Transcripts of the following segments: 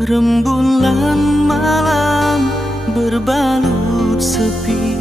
Rembulan malam berbalut sepi.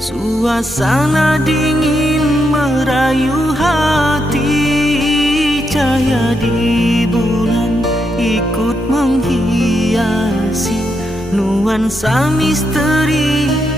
Suasana dingin merayu hati. Cahaya di bulan ikut menghiasi Nuansa misteri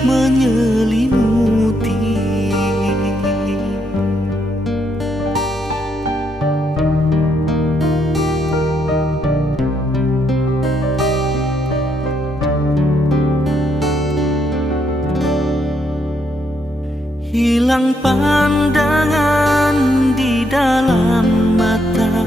Hilang pandangan di dalam mata.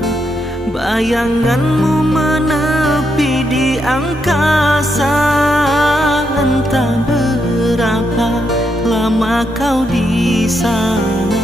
Bayanganmu menepi di angkasa. Entah berapa lama kau di sana.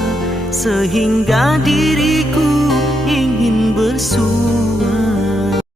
Sehingga diriku ingin bersuara